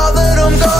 all that I'm going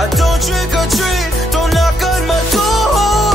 I don't trick or treat, don't knock on my door.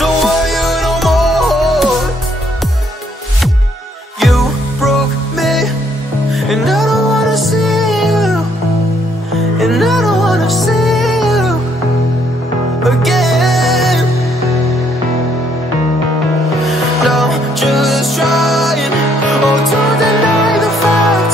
Don't want you no more. You broke me, and I don't wanna see you, and I don't wanna see you again. No, just trying, oh, to deny the fact,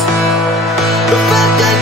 the fact that.